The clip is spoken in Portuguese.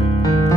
Música